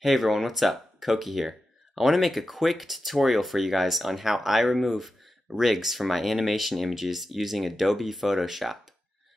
Hey everyone, what's up? Cokie here. I want to make a quick tutorial for you guys on how I remove rigs from my animation images using Adobe Photoshop.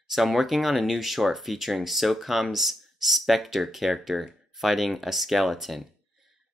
So I'm working on a new short featuring SOCOM's Spectre character fighting a skeleton.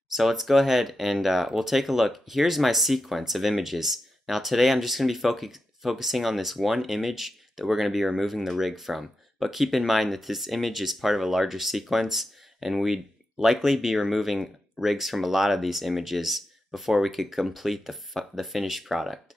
So let's go ahead and uh, we'll take a look. Here's my sequence of images. Now today I'm just going to be fo focusing on this one image that we're going to be removing the rig from. But keep in mind that this image is part of a larger sequence and we likely be removing rigs from a lot of these images before we could complete the, the finished product.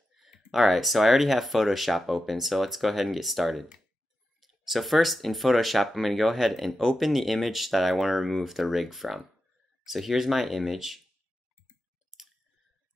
Alright, so I already have Photoshop open, so let's go ahead and get started. So first in Photoshop, I'm going to go ahead and open the image that I want to remove the rig from. So here's my image.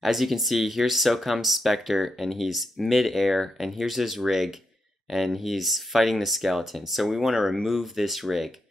As you can see, here's SOCOM Spectre, and he's mid-air, and here's his rig, and he's fighting the skeleton. So we want to remove this rig.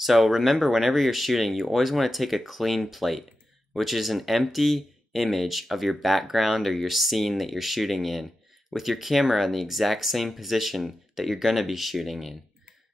So remember, whenever you're shooting, you always want to take a clean plate, which is an empty image of your background or your scene that you're shooting in, with your camera in the exact same position that you're going to be shooting in.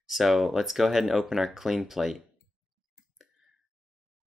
So let's go ahead and open our clean plate.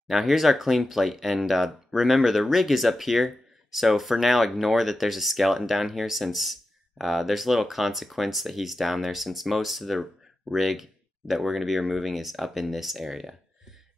Now here's our clean plate, and uh, remember the rig is up here, so for now ignore that there's a skeleton down here since uh, there's little consequence that he's down there since most of the rig that we're going to be removing is up in this area.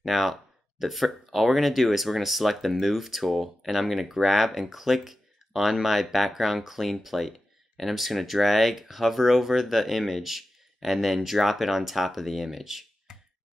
Now, the, for, all we're going to do is we're going to select the Move tool, and I'm going to grab and click on my background clean plate. And I'm just going to drag, hover over the image, and then drop it on top of the image.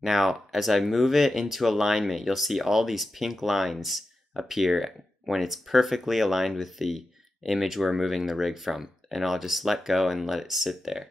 Now, as I move it into alignment, you'll see all these pink lines appear when it's perfectly aligned with the image we're moving the rig from. And I'll just let go and let it sit there.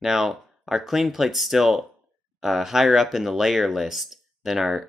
Now, our clean plate's still uh, higher up in the layer list than our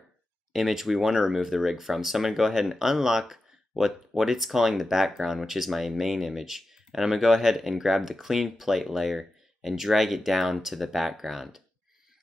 image we want to remove the rig from. So I'm going to go ahead and unlock what, what it's calling the background, which is my main image. And I'm going to go ahead and grab the clean plate layer and drag it down to the background.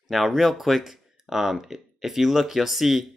Now real quick, um, if you look, you'll see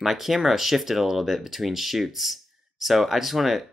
my camera shifted a little bit between shoots. So I just want to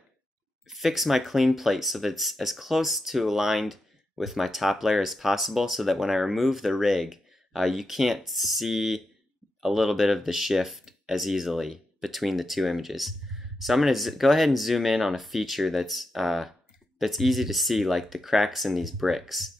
fix my clean plate so that it's as close to aligned with my top layer as possible so that when I remove the rig, uh, you can't see a little bit of the shift as easily between the two images. So I'm going to go ahead and zoom in on a feature that's uh, that's easy to see, like the cracks in these bricks.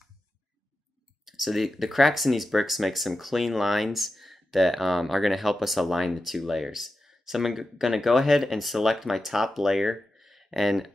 So the, the cracks in these bricks make some clean lines that um, are going to help us align the two layers. So I'm going to go ahead and select my top layer and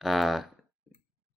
uh,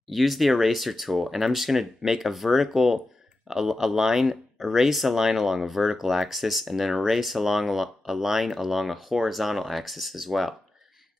use the eraser tool and I'm just going to make a vertical a, a line erase a line along a vertical axis and then erase along a line along a horizontal axis as well.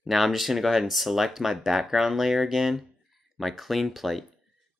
Now I'm just going to go ahead and select my background layer again, my clean plate,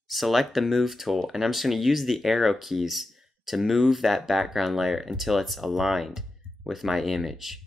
select the move tool, and I'm just going to use the arrow keys to move that background layer until it's aligned with my image.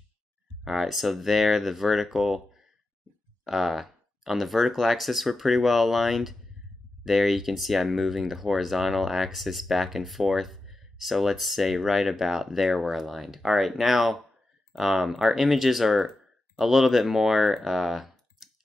Alright, so there the vertical, uh, on the vertical axis we're pretty well aligned. There you can see I'm moving the horizontal axis back and forth so let's say right about there we're aligned. All right, now um, our images are a little bit more uh,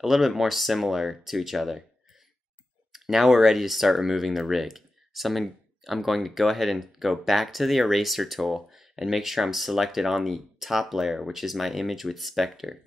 a little bit more similar to each other. Now we're ready to start removing the rig. So I'm, in, I'm going to go ahead and go back to the eraser tool and make sure I'm selected on the top layer, which is my image with Spectre.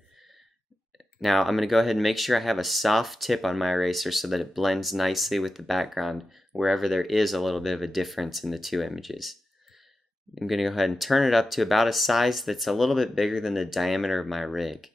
Now I'm going to go ahead and make sure I have a soft tip on my eraser so that it blends nicely with the background wherever there is a little bit of a difference in the two images. I'm going to go ahead and turn it up to about a size that's a little bit bigger than the diameter of my rig.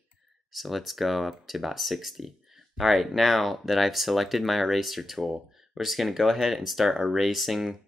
So let's go up to about 60. Alright, now that I've selected my eraser tool, we're just going to go ahead and start erasing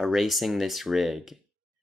erasing this rig.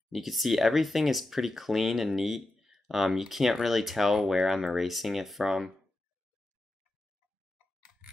You can see everything is pretty clean and neat um, you can't really tell where I'm erasing it from.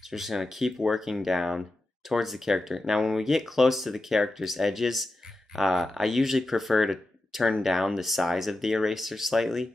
So we're just going to keep working down towards the character. Now when we get close to the character's edges, uh, I usually prefer to turn down the size of the eraser slightly.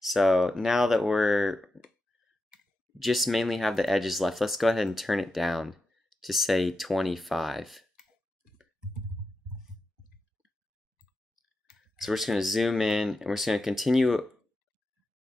So now that we're just mainly have the edges left, let's go ahead and turn it down to say 25. So we're just going to zoom in and we're just going to continue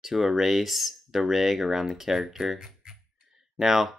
to erase the rig around the character. Now,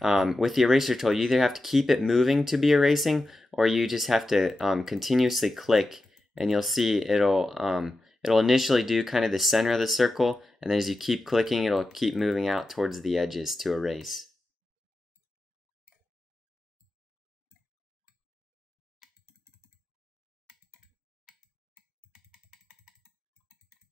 um, with the eraser tool, you either have to keep it moving to be erasing or you just have to um, continuously click and you'll see it'll um, it'll initially do kind of the center of the circle, and then as you keep clicking, it'll keep moving out towards the edges to erase.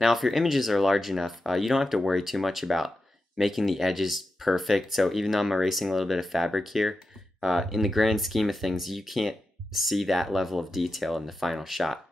Now, if your images are large enough, uh, you don't have to worry too much about making the edges perfect. So even though I'm erasing a little bit of fabric here, uh, in the grand scheme of things, you can't see that level of detail in the final shot.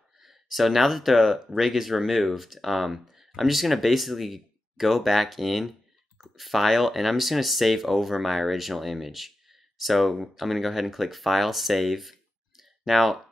So now that the rig is removed, um, I'm just going to basically go back in, file, and I'm just going to save over my original image. So I'm going to go ahead and click File, Save. Now,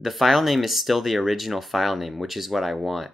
the file name is still the original file name, which is what I want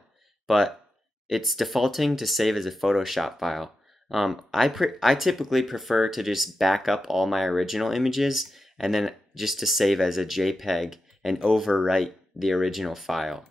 but it's defaulting to save as a Photoshop file. Um, I, I typically prefer to just back up all my original images and then just to save as a JPEG and overwrite the original file.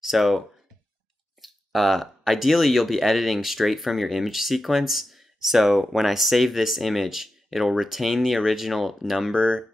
So uh, ideally you'll be editing straight from your image sequence. So when I save this image, it'll retain the original number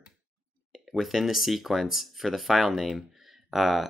within the sequence for the file name. Uh,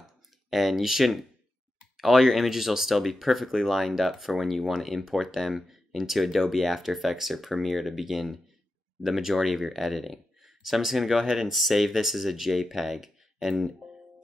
and you shouldn't all your images will still be perfectly lined up for when you want to import them into Adobe After Effects or Premiere to begin the majority of your editing. So I'm just going to go ahead and save this as a JPEG and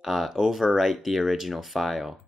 uh, overwrite the original file.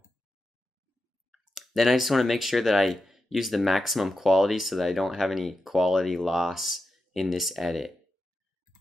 Then I just want to make sure that I use the maximum quality so that I don't have any quality loss in this edit.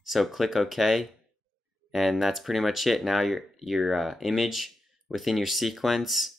So click OK and that's pretty much it. Now your, your uh, image within your sequence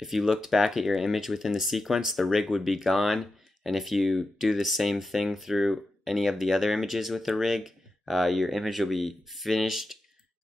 if you looked back at your image within the sequence, the rig would be gone. And if you do the same thing through any of the other images with the rig, uh, your image will be finished.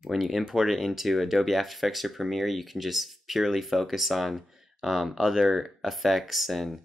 When you import it into Adobe After Effects or Premiere, you can just purely focus on um, other effects and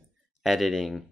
editing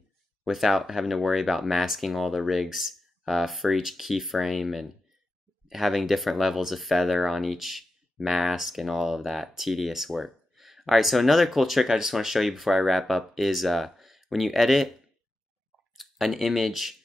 without having to worry about masking all the rigs uh, for each keyframe and having different levels of feather on each mask and all of that tedious work. All right, so another cool trick I just want to show you before I wrap up is uh, when you edit an image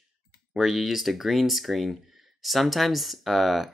where you used a green screen, sometimes uh,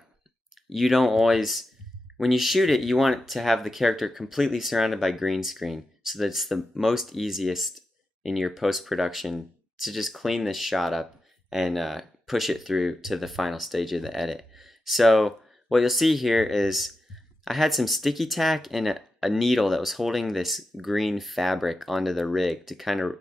you don't always, when you shoot it, you want to have the character completely surrounded by green screen so that it's the most easiest in your post-production to just clean this shot up and uh, push it through to the final stage of the edit. So what you'll see here is I had some sticky tack and a needle that was holding this green fabric onto the rig to kind of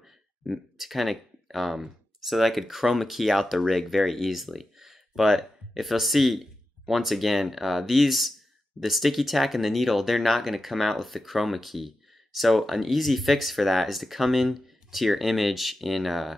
to kind of um, so that I could chroma key out the rig very easily. But if you'll see once again, uh, these the sticky tack and the needle they're not going to come out with the chroma key. So an easy fix for that is to come in to your image in uh,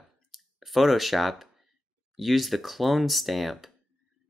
Photoshop, use the clone stamp.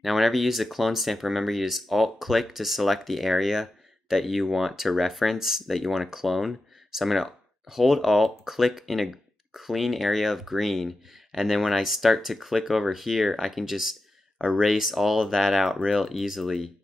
Now whenever you use the clone stamp, remember you just alt click to select the area that you want to reference, that you want to clone. So I'm going to hold Alt, click in a clean area of green, and then when I start to click over here, I can just erase all of that out real easily.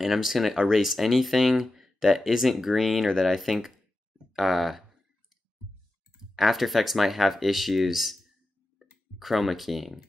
And I'm just going to erase anything that isn't green or that I think uh, After Effects might have issues chroma keying.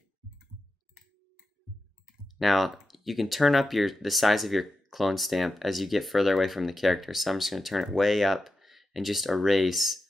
Now, you can turn up your the size of your clone stamp as you get further away from the character. So I'm just going to turn it way up and just erase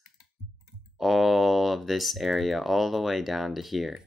all of this area all the way down to here.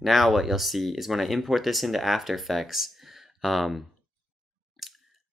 Now what you'll see is when I import this into After Effects, um,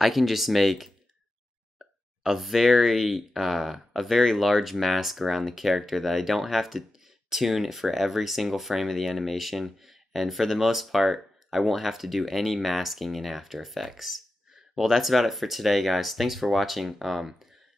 I can just make a very uh, a very large mask around the character that I don't have to tune for every single frame of the animation and for the most part I won't have to do any masking in After Effects. Well, that's about it for today, guys. Thanks for watching. Um,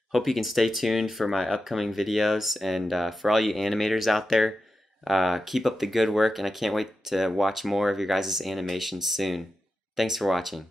hope you can stay tuned for my upcoming videos. And uh, for all you animators out there, uh, keep up the good work. And I can't wait to watch more of your guys' animations soon. Thanks for watching.